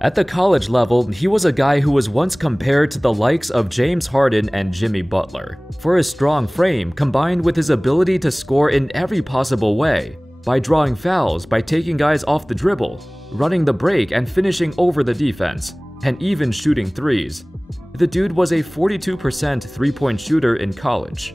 At the college level, he was a guy who was once compared to the likes of James Harden and Jimmy Butler, for his strong frame combined with his ability to score in every possible way, by drawing fouls, by taking guys off the dribble, running the break and finishing over the defense, and even shooting threes. The dude was a 42% three-point shooter in college.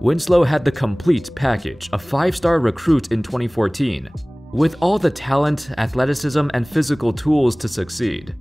Winslow had the complete package, a five-star recruit in 2014, with all the talent, athleticism, and physical tools to succeed.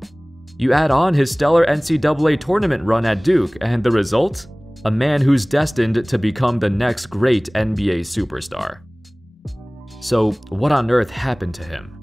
You add on his stellar NCAA tournament run at Duke, and the result? A man who's destined to become the next great NBA superstar. So, what on earth happened to him?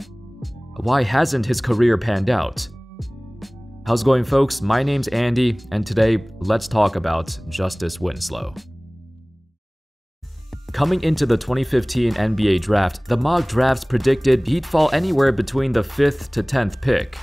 Why hasn't his career panned out? How's it going, folks? My name's Andy, and today, let's talk about Justise Winslow. Coming into the 2015 NBA draft, the mock drafts predicted he'd fall anywhere between the 5th to 10th pick.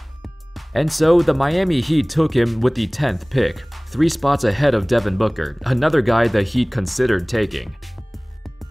And so the Miami Heat took him with the 10th pick, three spots ahead of Devin Booker, another guy the Heat considered taking.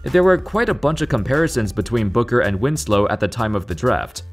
There were quite a bunch of comparisons between Booker and Winslow at the time of the draft.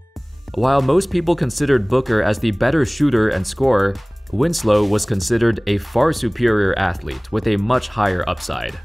While most people considered Booker as the better shooter and scorer, Winslow was considered a far superior athlete with a much higher upside.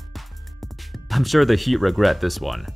I'm sure the Heat regret this one.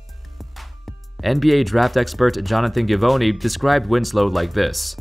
NBA draft expert Jonathan Givony described Winslow like this.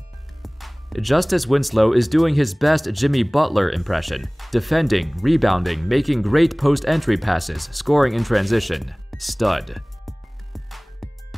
Justise Winslow is doing his best Jimmy Butler impression, defending, rebounding, making great post-entry passes, scoring in transition. Stud.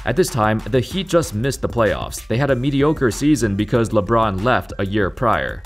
At this time, the Heat just missed the playoffs. They had a mediocre season because LeBron left a year prior.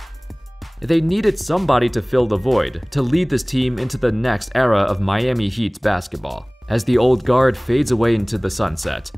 They needed somebody to fill the void, to lead this team into the next era of Miami Heat basketball, as the old guard fades away into the sunset.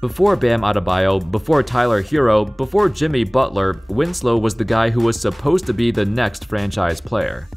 Before Bam Adebayo, before Tyler Herro, before Jimmy Butler, Winslow was the guy who was supposed to be the next franchise player.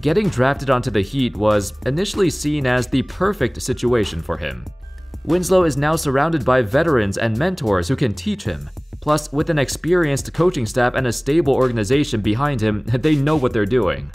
Getting drafted onto the Heat was initially seen as the perfect situation for him. Winslow is now surrounded by veterans and mentors who can teach him, Plus, with an experienced coaching staff and a stable organization behind him, they know what they're doing.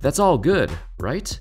That's all good, right?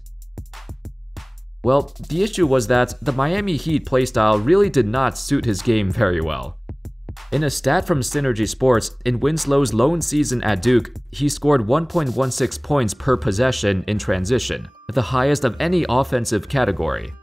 Well, the issue was that the Miami Heat playstyle really did not suit his game very well. In a stat from Synergy Sports, in Winslow's lone season at Duke, he scored 1.16 points per possession in transition, the highest of any offensive category.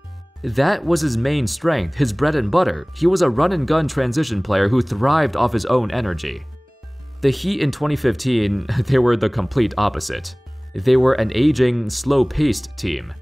That was his main strength, his bread and butter. He was a run and gun transition player who thrived off his own energy. The Heat in 2015, they were the complete opposite. They were an aging, slow-paced team.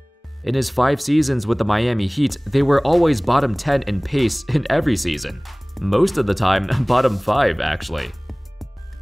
In his five seasons with the Miami Heat, they were always bottom 10 in pace in every season. Most of the time, bottom 5 actually.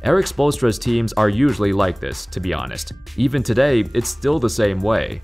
Erik Spoelstra's teams are usually like this, to be honest. Even today, it's still the same way.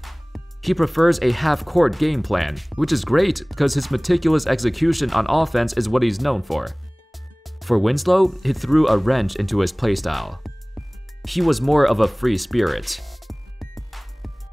He prefers a half-court game plan, which is great because his meticulous execution on offense is what he's known for. For Winslow, it threw a wrench into his playstyle. He was more of a free spirit.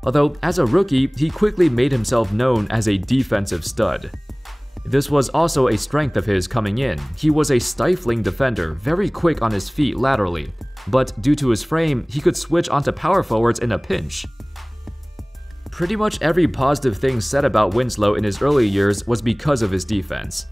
Although, as a rookie, he quickly made himself known as a defensive stud. This was also a strength of his coming in. He was a stifling defender, very quick on his feet laterally, but due to his frame, he could switch onto power forwards in a pinch. Pretty much every positive thing said about Winslow in his early years was because of his defense.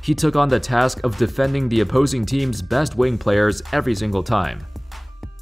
He took on the task of defending the opposing team's best wing players every single time.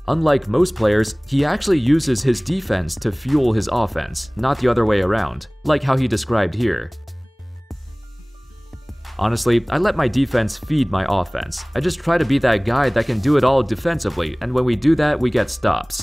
Unlike most players, he actually uses his defense to fuel his offense, not the other way around, like how he described here. Honestly, I let my defense feed my offense. I just try to be that guy that can do it all defensively, and when we do that, we get stops.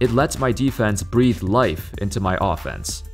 It lets my defense breathe life into my offense.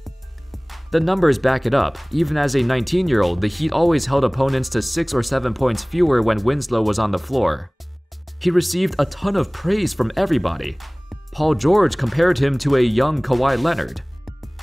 The numbers back it up. Even as a 19-year-old, the Heat always held opponents to 6 or 7 points fewer when Winslow was on the floor. He received a ton of praise from everybody. Paul George compared him to a young Kawhi Leonard.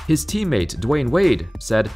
His teammate, Dwyane Wade, said,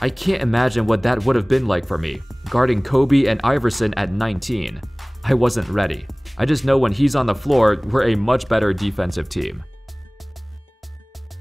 I can't imagine what that would have been like for me, guarding Kobe and Iverson at 19. I wasn't ready. I just know when he's on the floor, we're a much better defensive team.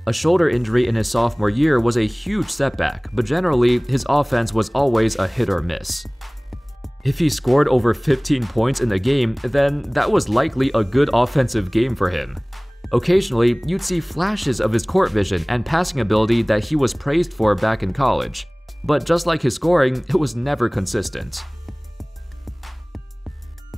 A shoulder injury in his sophomore year was a huge setback, but generally, his offense was always a hit or miss. If he scored over 15 points in the game, then that was likely a good offensive game for him. Occasionally, you'd see flashes of his court vision and passing ability that he was praised for back in college. But just like his scoring, it was never consistent.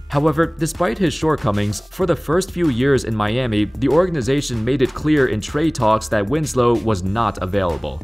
However, despite his shortcomings, for the first few years in Miami, the organization made it clear in trade talks that Winslow was not available.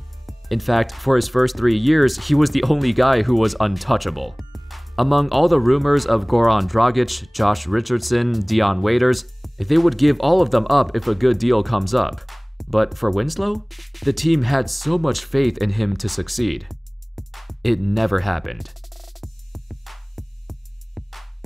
In fact, for his first three years, he was the only guy who was untouchable. Among all the rumors of Goran Dragic, Josh Richardson, Dion Waiters, they would give all of them up if a good deal comes up. But for Winslow, the team had so much faith in him to succeed. It never happened.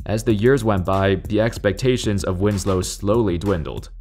As the years went by, the expectations of Winslow slowly dwindled.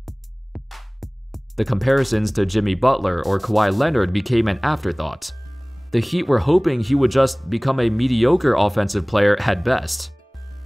The comparisons to Jimmy Butler or Kawhi Leonard became an afterthought. The Heat were hoping he would just become a mediocre offensive player at best.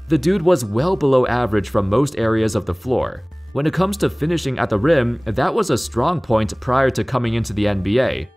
The dude was well below average from most areas of the floor. When it comes to finishing at the rim, that was a strong point prior to coming into the NBA.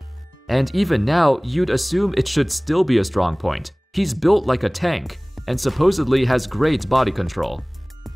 And even now, you'd assume it should still be a strong point. He's built like a tank, and supposedly has great body control.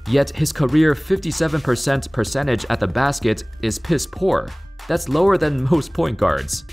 Yet his career 57% percentage at the basket is piss poor. That's lower than most point guards.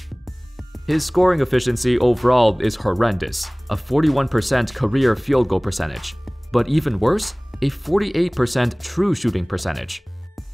His scoring efficiency overall is horrendous, a 41% career field goal percentage. But even worse, a 48% true shooting percentage.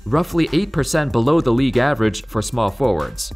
Roughly 8% below the league average for small forwards.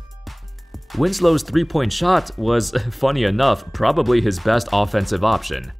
Winslow's three-point shot was, funny enough, probably his best offensive option.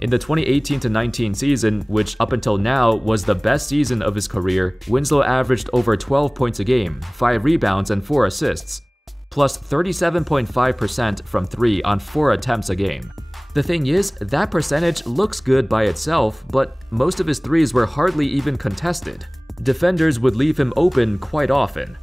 In the 2018-19 season, which up until now was the best season of his career, Winslow averaged over 12 points a game, 5 rebounds and 4 assists, plus 37.5% from 3 on 4 attempts a game. The thing is, that percentage looks good by itself, but most of his threes were hardly even contested. Defenders would leave him open quite often.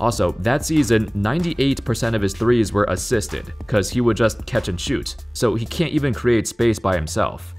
Also, that season, 98% of his threes were assisted, because he would just catch and shoot, so he can't even create space by himself.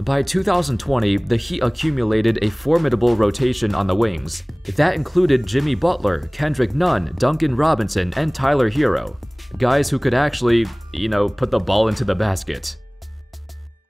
By 2020, the Heat accumulated a formidable rotation on the wings. That included Jimmy Butler, Kendrick Nunn, Duncan Robinson, and Tyler Herro. Guys who could actually, you know, put the ball into the basket.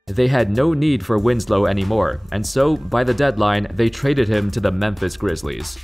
They had no need for Winslow anymore, and so, by the deadline, they traded him to the Memphis Grizzlies.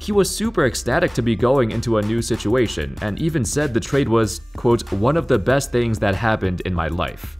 He was super ecstatic to be going into a new situation, and even said the trade was, quote, one of the best things that happened in my life.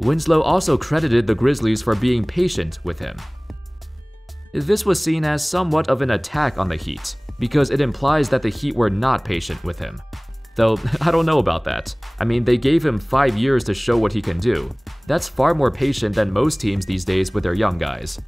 Winslow also credited the Grizzlies for being patient with him. This was seen as somewhat of an attack on the Heat, because it implies that the Heat were not patient with him. Though, I don't know about that. I mean, they gave him 5 years to show what he can do. That's far more patient than most teams these days with their young guys.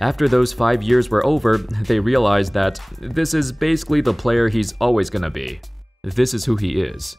After those 5 years were over, they realized that this is basically the player he's always gonna be. This is who he is.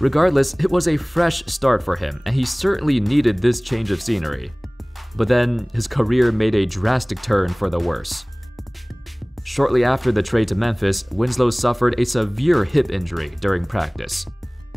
Regardless, it was a fresh start for him, and he certainly needed this change of scenery. But then, his career made a drastic turn for the worse. Shortly after the trade to Memphis, Winslow suffered a severe hip injury during practice.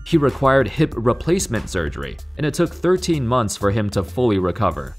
He required hip replacement surgery, and it took 13 months for him to fully recover.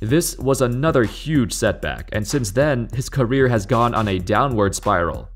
This was another huge setback, and since then, his career has gone on a downward spiral.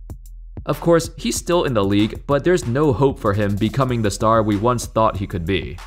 Of course, he's still in the league, but there's no hope for him becoming the star we once thought he could be.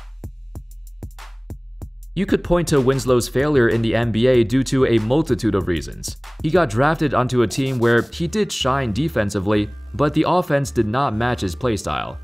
You could point to Winslow's failure in the NBA due to a multitude of reasons. He got drafted onto a team where he did shine defensively, but the offense did not match his playstyle.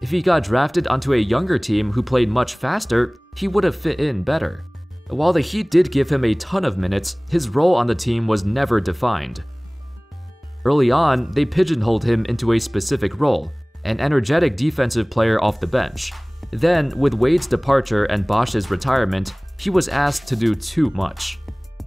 If he got drafted onto a younger team who played much faster, he would have fit in better. While the Heat did give him a ton of minutes, his role on the team was never defined. Early on, they pigeonholed him into a specific role, an energetic defensive player off the bench. Then, with Wade's departure and Bosh's retirement, he was asked to do too much.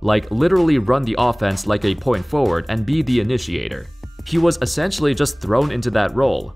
Like, literally run the offense like a point forward and be the initiator. He was essentially just thrown into that role.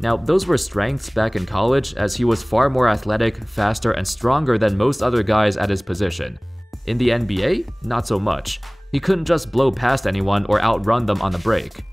Now, those were strengths back in college, as he was far more athletic, faster, and stronger than most other guys at his position. In the NBA, not so much. He couldn't just blow past anyone or outrun them on the break.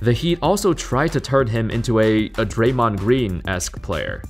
The Heat also tried to turn him into a, a Draymond Green-esque player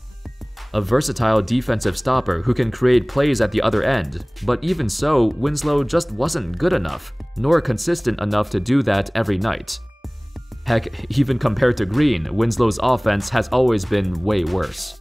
a versatile defensive stopper who can create plays at the other end, but even so, Winslow just wasn't good enough, nor consistent enough to do that every night. Heck, even compared to Green, Winslow's offense has always been way worse.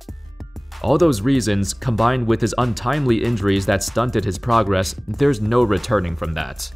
All those reasons, combined with his untimely injuries that stunted his progress, there's no returning from that.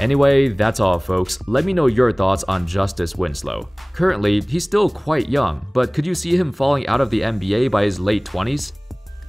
Anyway, that's all folks. Let me know your thoughts on Justise Winslow. Currently, he's still quite young, but could you see him falling out of the NBA by his late 20s?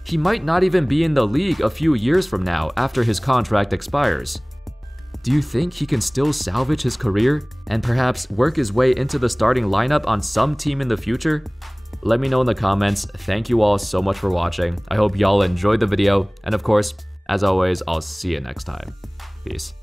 He might not even be in the league a few years from now after his contract expires. Do you think he can still salvage his career and perhaps work his way into the starting lineup on some team in the future? Let me know in the comments. Thank you all so much for watching. I hope y'all enjoyed the video, and of course, as always, I'll see you next time. Peace.